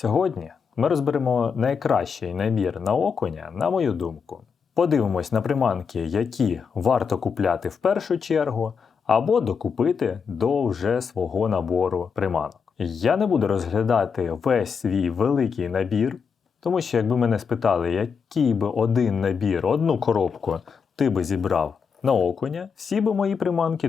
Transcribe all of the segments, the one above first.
Сьогодні ми розберемо найкращий набір на окуня, на мою думку. Подивимось на приманки, які варто купляти в першу чергу, або докупити до вже свого набору приманок. Я не буду розглядати весь свій великий набір, тому що якби мене спитали, який би один набір, одну коробку ти би зібрав на окуня, всі би мої приманки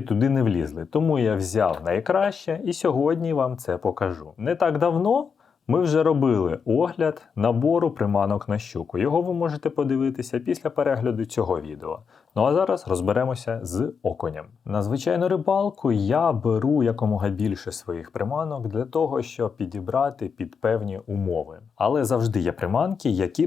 туди не влізли. Тому я взяв найкраще і сьогодні вам це покажу. Не так давно ми вже робили огляд набору приманок на щуку. Його ви можете подивитися після перегляду цього відео. Ну а зараз розберемося з окунем. На звичайну рибалку я беру якомога більше своїх приманок для того, щоб підібрати під певні умови. Але завжди є приманки, які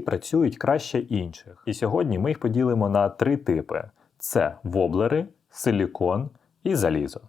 працюють краще інших. І сьогодні ми їх поділимо на три типи: це воблери, силікон і залізо.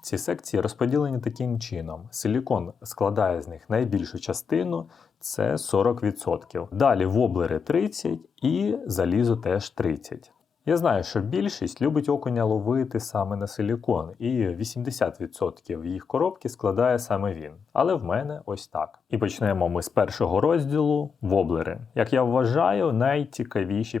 Ці секції розподілені таким чином: силікон складає з них найбільшу частину, це 40%. Далі воблери 30% і залізо теж 30%. Я знаю, що більшість любить окуня ловити саме на силікон, і 80% їх коробки складає саме він. Але в мене ось так. І почнемо ми з першого розділу воблери. Як я вважаю, найцікавіші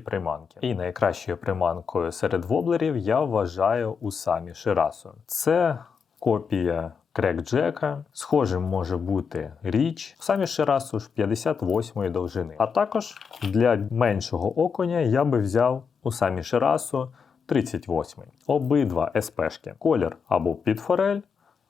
приманки. І найкращою приманкою серед воблерів я вважаю Усамі Ширасу. Це копія крекджека. Схожим може бути річ, самі Ширасу ж 58-ї довжини. А також для меншого окуня я би взяв у самі Ширасу 38 Обидва СПшки. Колір або під форель,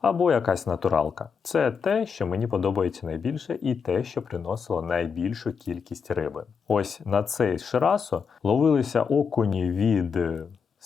або якась натуралка. Це те, що мені подобається найбільше, і те, що приносило найбільшу кількість риби. Ось на цей Ширасу ловилися окуні від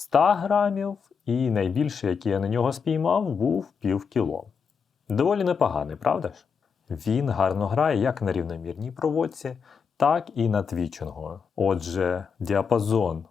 100 грамів, і найбільший, який я на нього спіймав, був пів кіло. Доволі непоганий, правда ж? Він гарно грає як на рівномірній проводці, так і на твічингу. Отже, діапазон,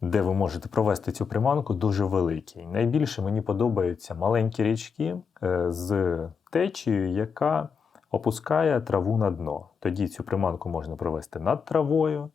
де ви можете провести цю приманку, дуже великий. Найбільше мені подобаються маленькі річки е, з течією, яка опускає траву на дно. Тоді цю приманку можна провести над травою.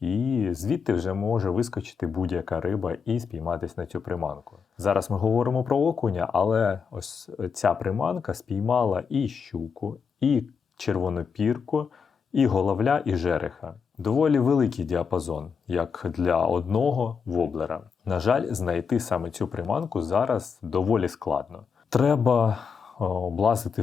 І звідти вже може вискочити будь-яка риба і спійматись на цю приманку. Зараз ми говоримо про окуня, але ось ця приманка спіймала і щуку, і червонопірку, і головля, і жереха. Доволі великий діапазон, як для одного воблера. На жаль, знайти саме цю приманку зараз доволі складно. Треба облазити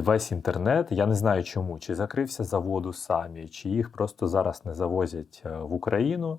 весь інтернет. Я не знаю чому, чи закрився заводу самі, чи їх просто зараз не завозять е, в Україну.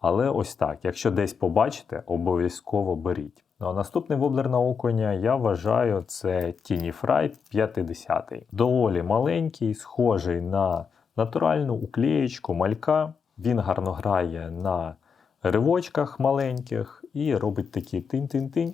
Але ось так, якщо десь побачите, обов'язково беріть. Ну а наступний воблер на окуня, я вважаю, це Tiny Fry 50 Доволі маленький, схожий на натуральну уклеєчку малька. Він гарно грає на ривочках маленьких і робить такі тинь-тинь-тинь,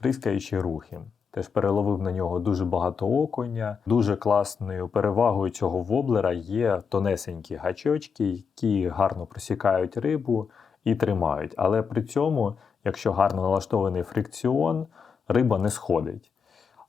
рискаючі рухи. Теж переловив на нього дуже багато окуня. Дуже класною перевагою цього воблера є тонесенькі гачочки, які гарно просікають рибу і тримають. Але при цьому, якщо гарно налаштований фрикціон, риба не сходить.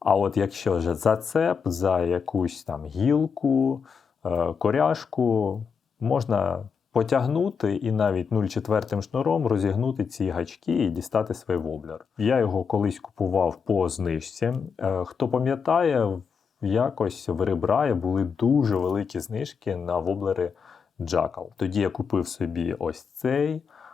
А от якщо вже зацеп за якусь там гілку, е, коряшку, можна потягнути і навіть 0,4 шнуром розігнути ці гачки і дістати свій воблер. Я його колись купував по знижці. Е, хто пам'ятає, якось в ребрає були дуже великі знижки на воблери Jackal. Тоді я купив собі ось цей.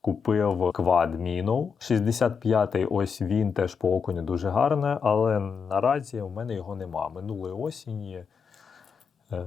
Купив Quad Mino. 65-й ось він теж по окуню дуже гарний, але наразі у мене його нема. Минулої осені Е,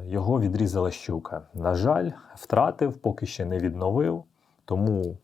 його відрізала щука. На жаль, втратив, поки ще не відновив, тому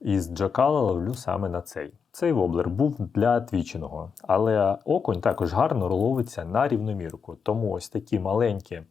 із джакала ловлю саме на цей. Цей воблер був для твіченого, але окунь також гарно ловиться на рівномірку. Тому ось такі маленькі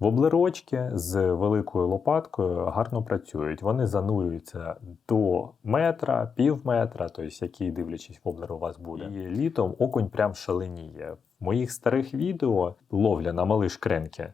воблерочки з великою лопаткою гарно працюють. Вони занурюються до метра, пів метра, тобто який дивлячись, воблер у вас буде. І літом окунь прям шаленіє. В моїх старих відео ловля на мали шкренки.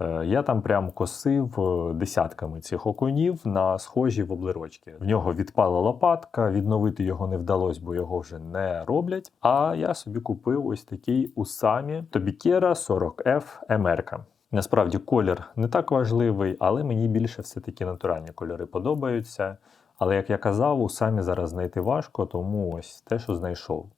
Е, я там прям косив е, десятками цих окунів на схожі воблерочки. В нього відпала лопатка, відновити його не вдалося, бо його вже не роблять. А я собі купив ось такий Усамі Тобікера 40F MR. Насправді колір не так важливий, але мені більше все-таки натуральні кольори подобаються. Але як я казав, у самі зараз знайти важко, тому ось те, що знайшов.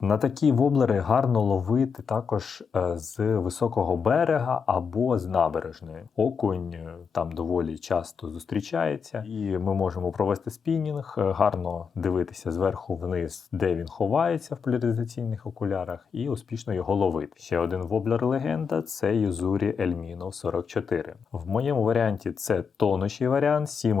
На такі воблери гарно ловити також е, з високого берега або з набережної. Окунь е, там доволі часто зустрічається, і ми можемо провести спінінг, е, гарно дивитися зверху вниз, де він ховається в поляризаційних окулярах, і успішно його ловити. Ще один воблер легенда це Юзурі Ельміно 44. В моєму варіанті це тонущий варіант 7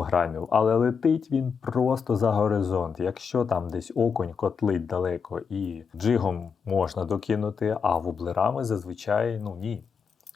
грамів, але летить він просто за горизонт. Якщо там десь окунь котлить далеко і джигом можна докинути, а воблерами зазвичай ну ні.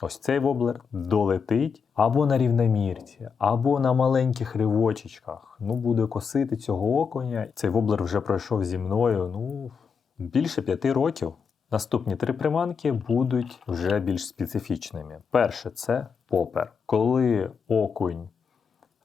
Ось цей воблер долетить або на рівномірці, або на маленьких ривочечках. Ну, буде косити цього окуня. Цей воблер вже пройшов зі мною ну, більше п'яти років. Наступні три приманки будуть вже більш специфічними. Перше це попер. Коли окунь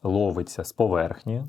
ловиться з поверхні,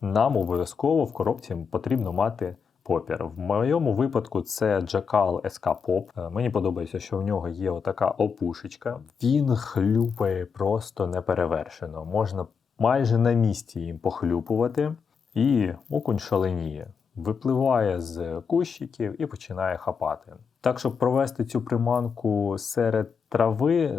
нам обов'язково в коробці потрібно мати попір. В моєму випадку це Jackal SK Pop. Е, Мені подобається, що в нього є отака опушечка. Він хлюпає просто неперевершено. Можна майже на місці їм похлюпувати, і окунь шаленіє. Випливає з кущиків і починає хапати. Так, щоб провести цю приманку серед трави,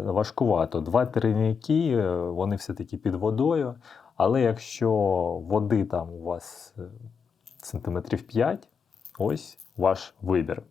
важкувато. Два триняки, е, вони все-таки під водою. Але якщо води там у вас е, сантиметрів 5, ось ваш вибір.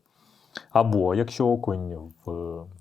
Або якщо окунь в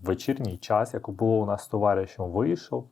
вечірній час, як було у нас з товаришем, вийшов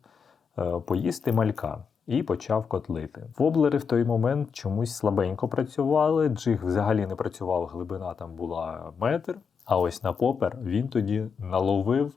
е, поїсти малька і почав котлити. Воблери в той момент чомусь слабенько працювали, джиг взагалі не працював, глибина там була метр. А ось на попер він тоді наловив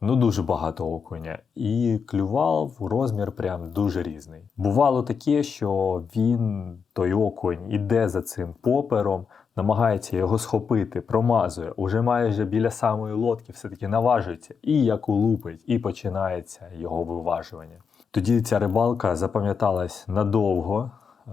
ну дуже багато окуня і клював розмір прям дуже різний. Бувало таке, що він, той окунь, іде за цим попером, намагається його схопити, промазує, уже майже біля самої лодки все-таки наважується і як улупить, і починається його виважування. Тоді ця рибалка запам'яталась надовго. Е,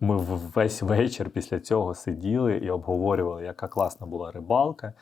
Ми весь вечір після цього сиділи і обговорювали, яка класна була рибалка,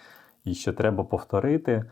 і що треба повторити.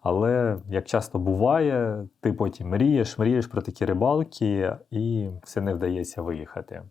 Але як часто буває, ти потім мрієш, мрієш про такі рибалки, і все не вдається виїхати.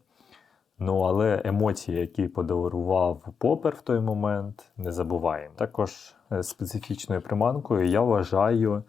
Ну, але емоції, які подарував попер в той момент, не забуваємо. Також е, специфічною приманкою я вважаю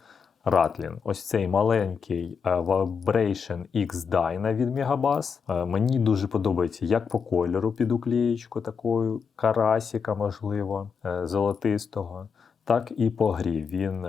Ратлін. Ось цей маленький е, Vibration X Dyna від Megabass. Е, Мені дуже подобається як по кольору під уклеєчку такою, карасіка, можливо, золотистого, так і по грі. Він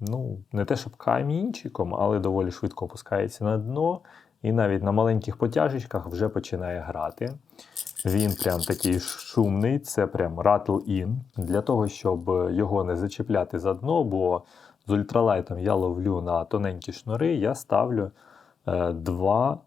ну, не те, щоб камінчиком, але доволі швидко опускається на дно. І навіть на маленьких потяжечках вже починає грати. Він прям такий шумний, це прям rattle-in. Для того, щоб його не зачіпляти за дно, бо з ультралайтом я ловлю на тоненькі шнури, я ставлю е, два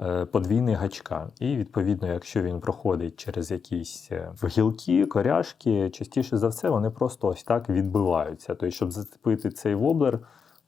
е, подвійні гачка. І відповідно, якщо він проходить через якісь е, гілки, коряшки, частіше за все вони просто ось так відбиваються. Тобто, щоб зацепити цей воблер,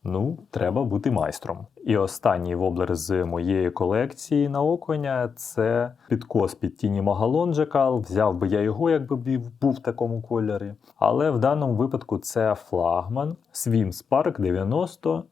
ну, треба бути майстром. І останній воблер з моєї колекції на окуня це підкос під тіні Магалонджекал. Взяв би я його, якби був в такому кольорі. Але в даному випадку це флагман Swim Spark 90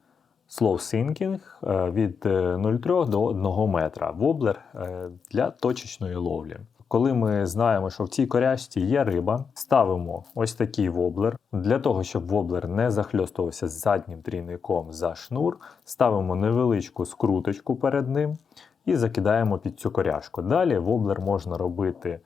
Slow Sinking е, від е, 0,3 до 1 метра. Воблер е, для точечної ловлі. Коли ми знаємо, що в цій корячці є риба, ставимо ось такий воблер. Для того, щоб воблер не захльостувався заднім трійником за шнур, ставимо невеличку скруточку перед ним і закидаємо під цю коряшку. Далі воблер можна робити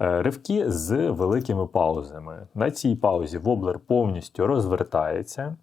е, ривки з великими паузами. На цій паузі воблер повністю розвертається.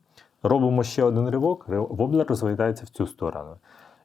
Робимо ще один ривок, ри- воблер розвертається в цю сторону.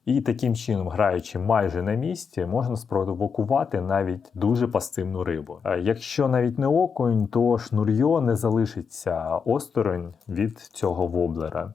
І таким чином, граючи майже на місці, можна спровокувати навіть дуже пасивну рибу. Е, Якщо навіть не окунь, то шнур'йо не залишиться осторонь від цього воблера.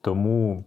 Тому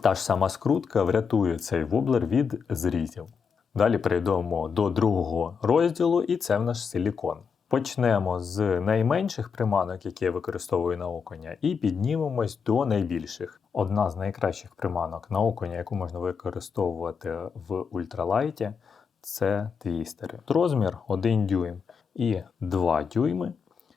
та ж сама скрутка врятує цей воблер від зрізів. Далі перейдемо до другого розділу, і це в наш силікон. Почнемо з найменших приманок, які я використовую на окуня, і піднімемось до найбільших. Одна з найкращих приманок на окуня, яку можна використовувати в ультралайті, це твістери. Розмір 1 дюйм і 2 дюйми.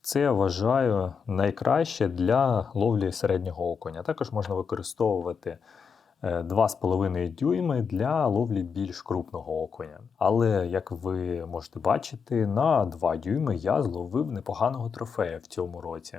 Це вважаю найкраще для ловлі середнього окуня. Також можна використовувати е, 2,5 дюйми для ловлі більш крупного окуня. Але, як ви можете бачити, на 2 дюйми я зловив непоганого трофея в цьому році.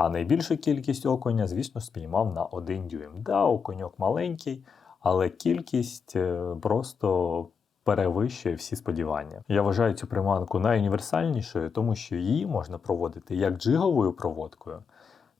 А найбільшу кількість оконя, звісно, спіймав на 1 дюйм. Да, оконьок маленький, але кількість е, просто перевищує всі сподівання. Я вважаю цю приманку найуніверсальнішою, тому що її можна проводити як джиговою проводкою,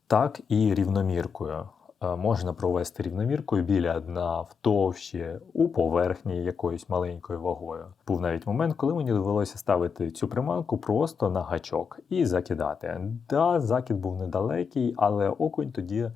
так і рівноміркою. Е, Можна провести рівноміркою біля дна, в у поверхні якоюсь маленькою вагою. Був навіть момент, коли мені довелося ставити цю приманку просто на гачок і закидати. Да, закид був недалекий, але окунь тоді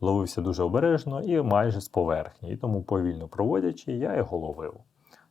ловився дуже обережно і майже з поверхні. І тому повільно проводячи, я його ловив.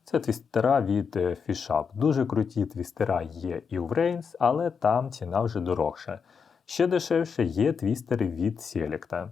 Це твістера від е, Fishup. Дуже круті твістера є і в Reigns, але там ціна вже дорогша. Ще дешевше є твістери від Selecta.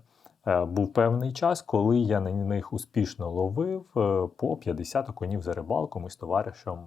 Е, Був певний час, коли я на них успішно ловив е, по 50 окунів за рибалку. Ми з товаришем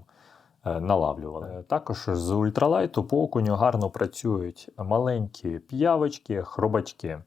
е, налавлювали. Також з ультралайту по окуню гарно працюють маленькі п'явочки, хробачки.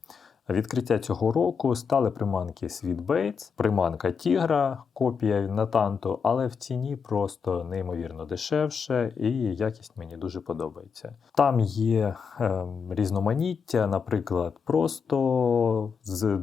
Відкриття цього року стали приманки Sweet Baits, приманка Тігра, копія Натанту, але в ціні просто неймовірно дешевше і якість мені дуже подобається. Там є ем, різноманіття, наприклад, просто з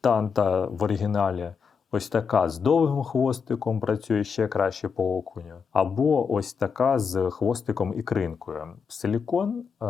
Танта в оригіналі. Ось така з довгим хвостиком працює ще краще по окуню. Або ось така з хвостиком і кринкою. Силікон е,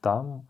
там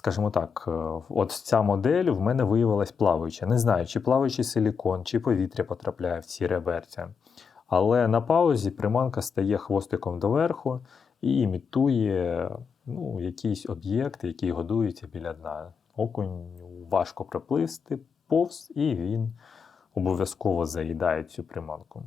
скажімо так, е, от ця модель в мене виявилась плаваюча. Не знаю, чи плаваючий силікон, чи повітря потрапляє в ці реберця. Але на паузі приманка стає хвостиком доверху і імітує ну, якийсь об'єкт, який годується біля дна. Окунь важко приплисти повз, і він обов'язково заїдає цю приманку.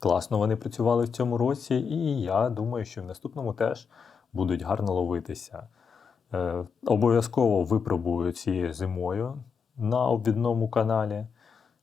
Класно вони працювали в цьому році, і я думаю, що в наступному теж будуть гарно ловитися. Е, Обов'язково випробую цією зимою на обвідному каналі.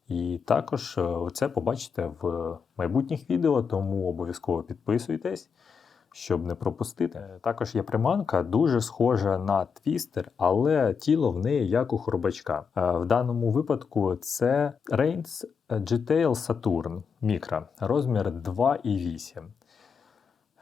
І також е, це побачите в майбутніх відео, тому обов'язково підписуйтесь, щоб не пропустити. Е, Також є приманка, дуже схожа на твістер, але тіло в неї як у хробачка. Е, В даному випадку це Reigns G-Tail Saturn Micro, розмір 2,8.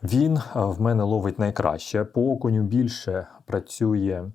Він е, в мене ловить найкраще. По окуню більше працює е,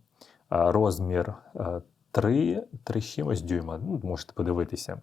розмір е, 3, 3 з чимось дюйма. Ну, можете подивитися.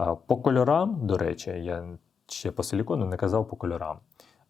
Е, По кольорам, до речі, я ще по силікону не казав по кольорам.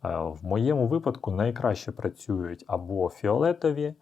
Е, В моєму випадку найкраще працюють або фіолетові,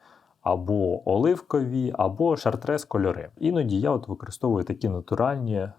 або оливкові, або шартрес кольори. Іноді я от використовую такі натуральні е,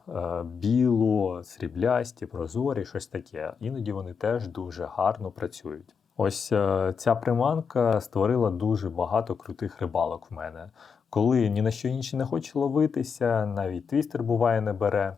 біло, сріблясті, прозорі, щось таке. Іноді вони теж дуже гарно працюють. Ось е, ця приманка створила дуже багато крутих рибалок в мене. Коли ні на що інше не хочу ловитися, навіть твістер буває не бере.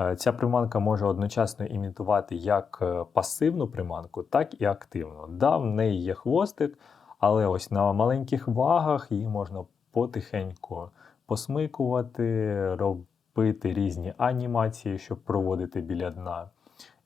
Е, Ця приманка може одночасно імітувати як пасивну приманку, так і активну. Да, в неї є хвостик, але ось на маленьких вагах її можна потихеньку посмикувати, робити різні анімації, щоб проводити біля дна,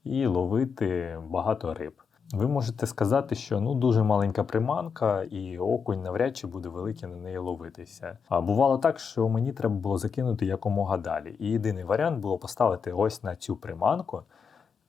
і ловити багато риб. Ви можете сказати, що ну дуже маленька приманка, і окунь навряд чи буде великий на неї ловитися. А бувало так, що мені треба було закинути якомога далі. І єдиний варіант було поставити ось на цю приманку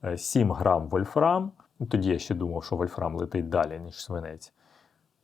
е, 7 грам вольфрам. Тоді я ще думав, що вольфрам летить далі, ніж свинець.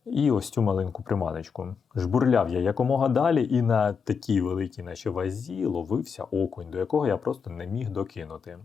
І ось цю маленьку приманочку. Жбурляв я якомога далі, і на такій великій наче вазі ловився окунь, до якого я просто не міг докинути.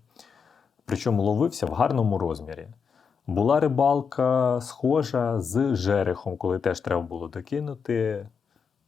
Причому ловився в гарному розмірі. Була рибалка схожа з жерехом, коли теж треба було докинути.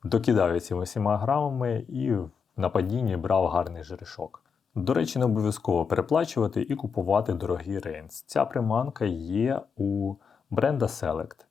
Докидав я цими 7 грамами і на падінні брав гарний жерешок. До речі, не обов'язково переплачувати і купувати дорогі рейнс. Ця приманка є у бренда Select.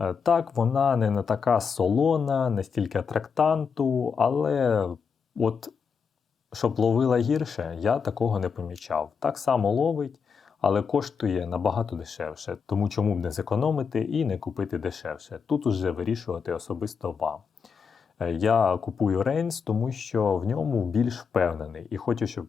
Е, Так, вона не, не така солона, не стільки атрактанту, але от щоб ловила гірше, я такого не помічав. Так само ловить, але коштує набагато дешевше. Тому чому б не зекономити і не купити дешевше. Тут уже вирішувати особисто вам. Е, Я купую Рейнс, тому що в ньому більш впевнений і хочу, щоб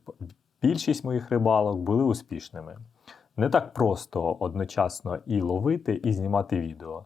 більшість моїх рибалок були успішними. Не так просто одночасно і ловити, і знімати відео.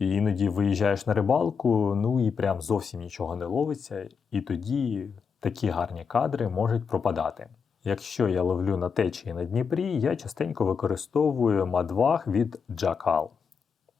І іноді виїжджаєш на рибалку, ну і прям зовсім нічого не ловиться, і тоді такі гарні кадри можуть пропадати. Якщо я ловлю на течії на Дніпрі, я частенько використовую мадваг від Jackal.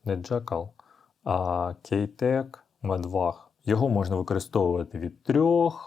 Не Jackal, а K-Tech мадваг. Його можна використовувати від 3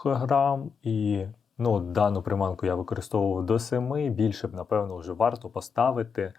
грам і ну, дану приманку я використовував до 7, більше б, напевно, вже варто поставити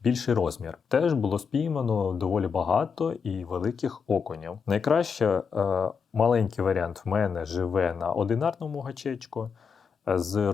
більший розмір. Теж було спіймано доволі багато і великих окунів. Найкраще е, маленький варіант в мене живе на одинарному гачечку е, з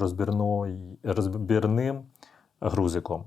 розбірним грузиком.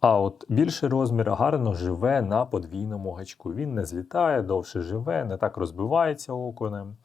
А от більший розмір гарно живе на подвійному гачку. Він не злітає, довше живе, не так розбивається окунем.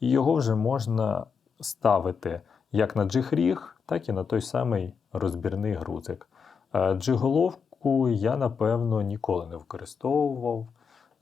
І його вже можна ставити як на джиг-ріг, так і на той самий розбірний грузик. Е, Джиголовку я, напевно, ніколи не використовував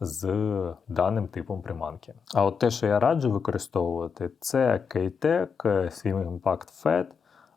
з даним типом приманки. А от те, що я раджу використовувати, це K-Tech Swim Impact Fat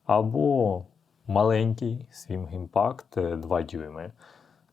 або маленький Swim Impact 2 дюйми.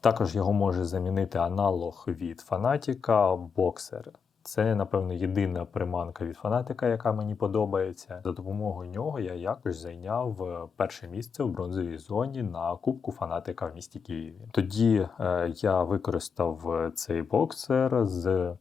Також його може замінити аналог від Фанатіка Boxer. Це, напевно, єдина приманка від фанатика, яка мені подобається. За допомогою нього я якось зайняв е, перше місце в бронзовій зоні на Кубку фанатика в місті Києві. Тоді е, я використав е, цей боксер з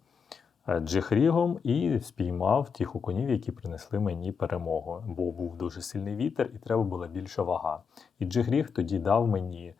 джихрігом і спіймав тих окунів, які принесли мені перемогу, бо був дуже сильний вітер і треба була більша вага. І джихріг тоді дав мені.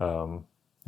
Е,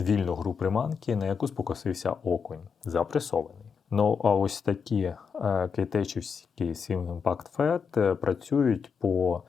Вільну гру приманки, на яку спокусився окунь, запресований. Ну, а ось такі е, кейтечівські Swim Impact Fat е, працюють по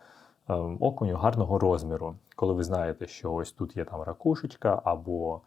е, окуню гарного розміру. Коли ви знаєте, що ось тут є там ракушечка або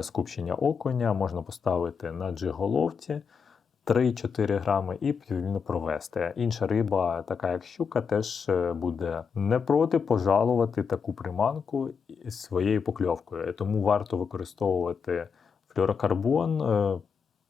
скупчення окуня, можна поставити на джиголовці 3-4 грами і повільно провести. Інша риба, така як щука, теж буде не проти пожалувати таку приманку своєю покльовкою. Тому варто використовувати флюорокарбон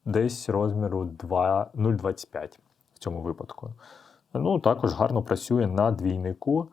десь розміру 2 0,25 в цьому випадку. Ну, також гарно працює на двійнику,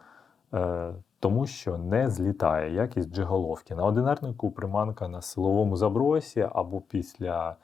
е, тому що не злітає, як із джиголовки. На одинарнику приманка на силовому забросі або після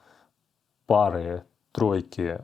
пари тройки е,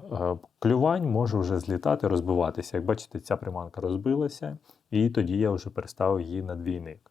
клювань може вже злітати, розбиватися. Як бачите, ця приманка розбилася, і тоді я вже переставив її на двійник.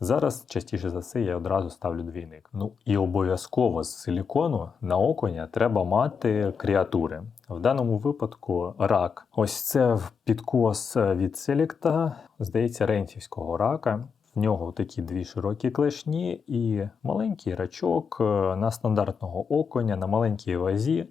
Зараз, частіше за все, я одразу ставлю двійник. Ну і обов'язково з силікону на окуня треба мати креатури. В даному випадку рак. Ось це підкос від селекта, здається, ренфівського рака. В нього такі дві широкі клешні і маленький рачок е, на стандартного окуня, на маленькій вазі.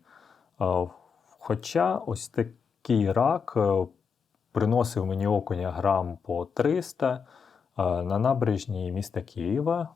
Е, Хоча ось такий рак е, приносив мені окуня грам по 300 е, на набережній міста Києва.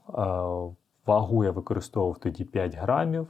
Вагу я використовував тоді 5 грамів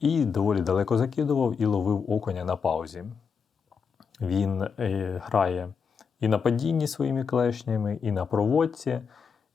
і доволі далеко закидував і ловив окуня на паузі. Він е, грає і на падінні своїми клешнями, і на проводці.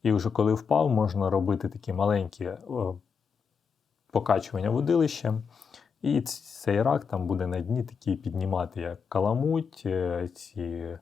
І вже коли впав, можна робити такі маленькі е, покачування водилищем. І цей рак там буде на дні такий піднімати, як каламуть, е, ці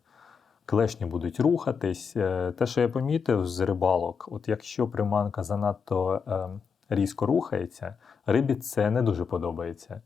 клешні будуть рухатись. Е, Те, що я помітив з рибалок, от якщо приманка занадто е, різко рухається, рибі це не дуже подобається.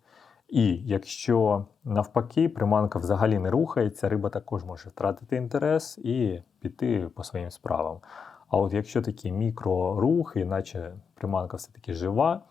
І якщо навпаки приманка взагалі не рухається, риба також може втратити інтерес і піти по своїм справам. А от якщо такі мікрорухи, наче приманка все-таки жива,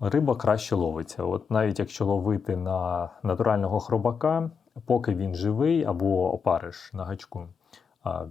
риба краще ловиться. От навіть якщо ловити на натурального хробака, поки він живий або опариш на гачку,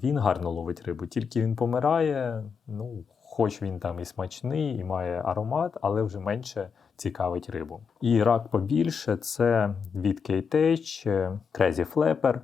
він гарно ловить рибу. Тільки він помирає, ну, хоч він там і смачний, і має аромат, але вже менше цікавить рибу. І рак побільше це від K-Tech, Crazy Flapper.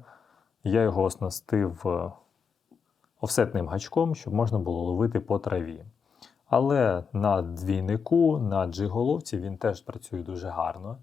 Я його оснастив е, офсетним гачком, щоб можна було ловити по траві. Але на двійнику, на джиголовці він теж працює дуже гарно.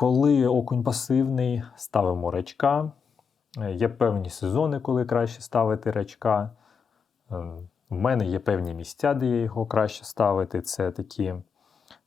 Коли окунь пасивний, ставимо рачка. Е, Є певні сезони, коли краще ставити рачка. Е, В мене є певні місця, де є його краще ставити. Це такі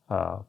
а,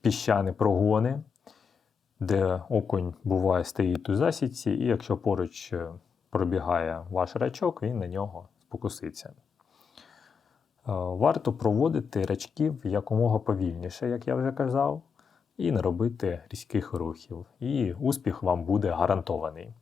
піщані прогони, де окунь буває стоїть у засідці, і якщо поруч е, пробігає ваш рачок, він на нього спокуситься. Е, Варто проводити рачків якомога повільніше, як я вже казав. І не робити різких рухів. І успіх вам буде гарантований.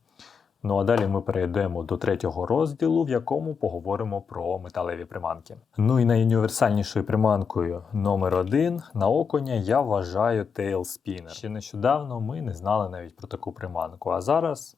Ну а далі ми перейдемо до третього розділу, в якому поговоримо про металеві приманки. Ну і найуніверсальнішою приманкою номер один на оконя я вважаю Tail Spinner. Ще нещодавно ми не знали навіть про таку приманку, а зараз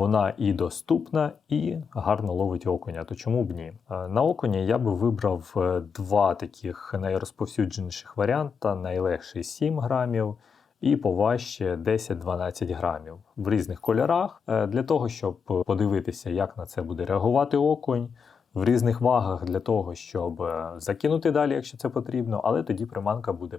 вона і доступна, і гарно ловить окуня. То чому б ні? Е, На окуня я би вибрав е, два таких найрозповсюдженіших варіанта: найлегший 7 грамів і поважче 10-12 грамів в різних кольорах е, для того, щоб подивитися, як на це буде реагувати окунь. В різних вагах для того, щоб е, закинути далі, якщо це потрібно, але тоді приманка буде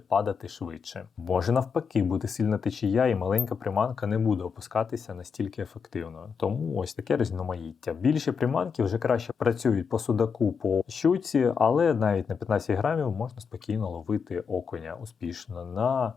падати швидше. Може навпаки бути сильна течія, і маленька приманка не буде опускатися настільки ефективно. Тому ось таке різноманіття. Більші приманки вже краще працюють по судаку по щуці, але навіть на 15 грамів можна спокійно ловити окуня успішно на е,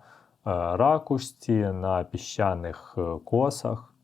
ракушці, на піщаних е, косах.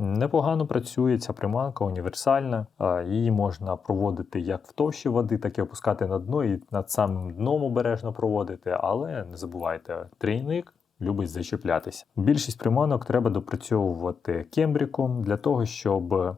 Непогано працює ця приманка, універсальна. Її можна проводити як в товщі води, так і опускати на дно і над самим дном обережно проводити. Але не забувайте, трійник любить зачіплятися. Більшість приманок треба допрацьовувати кембріком для того, щоб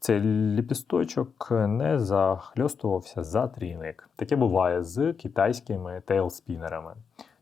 цей ліпісточок не захльостувався за трійник. Таке буває з китайськими тейлспінерами.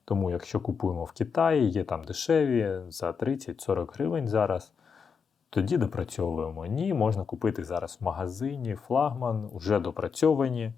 Тому, якщо купуємо в Китаї, є там дешеві за 30-40 гривень зараз. Тоді допрацьовуємо. Ні, можна купити зараз в магазині флагман, вже допрацьовані.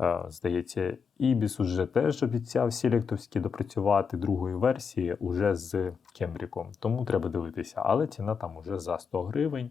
Е, Здається, Ібіс уже теж обіцяв сілектовські допрацювати другої версії уже з Кембріком. Тому треба дивитися. Але ціна там уже за 100 гривень.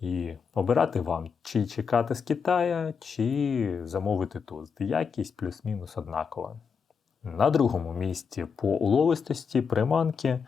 І обирати вам, чи чекати з Китая, чи замовити тут. Якість плюс-мінус однакова. На другому місці по уловистості приманки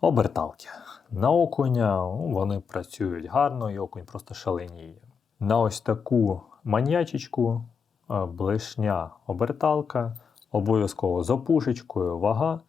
оберталки. На окуня ну, вони працюють гарно, і окунь просто шаленіє. На ось таку маньячечку, е, блешня оберталка, обов'язково з опушечкою, вага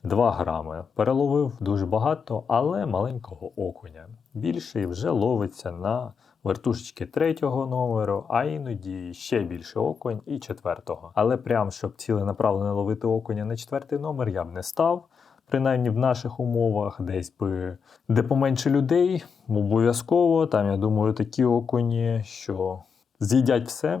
2 грами. Переловив дуже багато, але маленького окуня. Більший вже ловиться на вертушечки третього номеру, а іноді ще більше окунь і четвертого. Але прям щоб ціленаправлено ловити окуня на четвертий номер я б не став принаймні в наших умовах, десь би де поменше людей, обов'язково. Там, я думаю, такі окуні, що з'їдять все.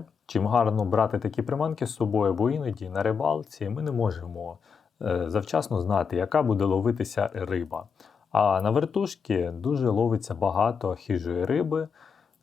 Чим гарно брати такі приманки з собою, бо іноді на рибалці ми не можемо е, завчасно знати, яка буде ловитися риба. А на вертушки дуже ловиться багато хижої риби,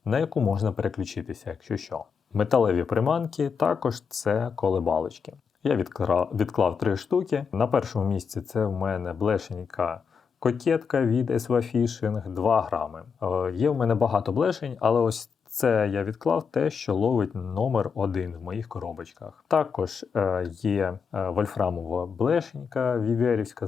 на яку можна переключитися, якщо що. Металеві приманки також це колебалочки. Я відклав, відклав три штуки. На першому місці це в мене блешенька кокетка від SV Fishing 2 грами. Е, є в мене багато блешень, але ось це я відклав те, що ловить номер один в моїх коробочках. Також е, є е, вольфрамова блешенька, віверівська,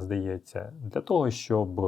здається, для того, щоб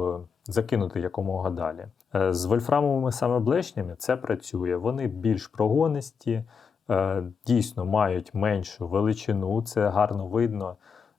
закинути якомога далі. З вольфрамовими саме блешнями це працює. Вони більш прогонисті. Е, дійсно мають меншу величину. Це гарно видно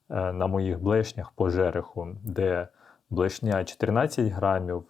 е, на моїх блешнях по жереху, де блешня 14 грамів,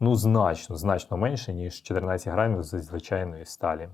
ну значно, значно менше, ніж 14 грамів з звичайної сталі.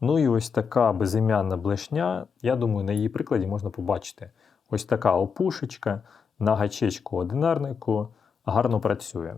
Ну і ось така безім'янна блешня, я думаю, на її прикладі можна побачити. Ось така опушечка на гачечку одинарнику гарно працює.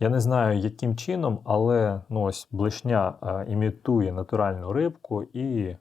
Я не знаю, яким чином, але ну, ось блешня е, імітує натуральну рибку, і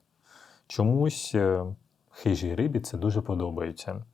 чомусь е, хижій рибі це дуже подобається.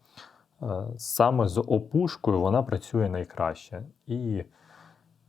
Е, саме з опушкою вона працює найкраще. І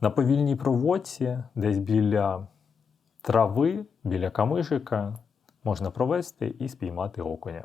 на повільній проводці, десь біля трави, біля камишика, можна провести і спіймати окуня.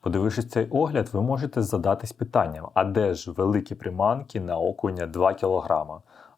Подивившись цей огляд, ви можете задатись питанням: а де ж великі приманки на окуня 2 кг?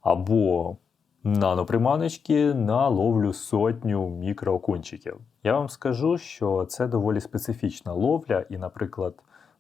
Або наноприманочки на ловлю сотню мікроокунчиків. Я вам скажу, що це доволі специфічна ловля, і, наприклад,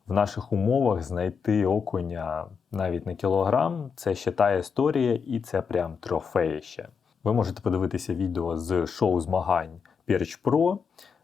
в наших умовах знайти окуня навіть на кілограм це ще та історія, і це прям трофеїще. Ви можете подивитися відео з шоу змагань Perch Pro,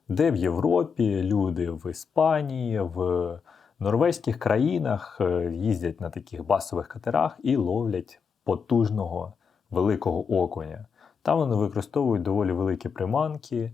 де в Європі люди в Іспанії, в норвезьких країнах е, їздять на таких басових катерах і ловлять потужного великого окуня. Там вони використовують доволі великі приманки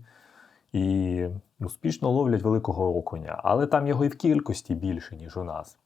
і успішно ловлять великого окуня, але там його і в кількості більше, ніж у нас.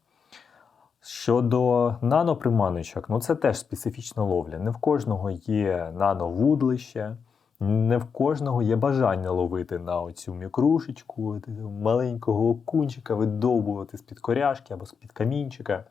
Щодо наноприманочок, ну це теж специфічна ловля. Не в кожного є нановудлище, не в кожного є бажання ловити на оцю мікрушечку, маленького окунчика, видовбувати з-під коряшки або з-під камінчика.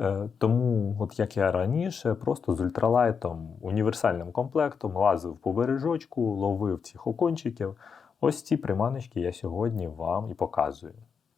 Е, Тому, от як я раніше, просто з ультралайтом, універсальним комплектом лазив по бережочку, ловив цих окончиків. Ось ці приманочки я сьогодні вам і показую.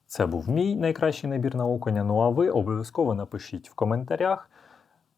Це був мій найкращий набір на окуня. Ну а ви обов'язково напишіть в коментарях,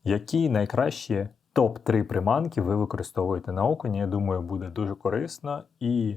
які найкращі топ-3 приманки ви використовуєте на окуня. Я думаю, буде дуже корисно і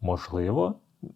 можливо.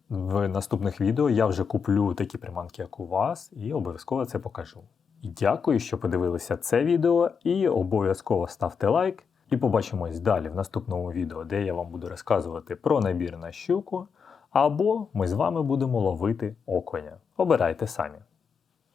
В наступних відео я вже куплю такі приманки, як у вас, і обов'язково це покажу. Дякую, що подивилися це відео, і обов'язково ставте лайк. І побачимось далі в наступному відео, де я вам буду розказувати про набір на щуку, або ми з вами будемо ловити оконя. Обирайте самі.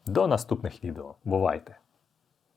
До наступних відео. Бувайте!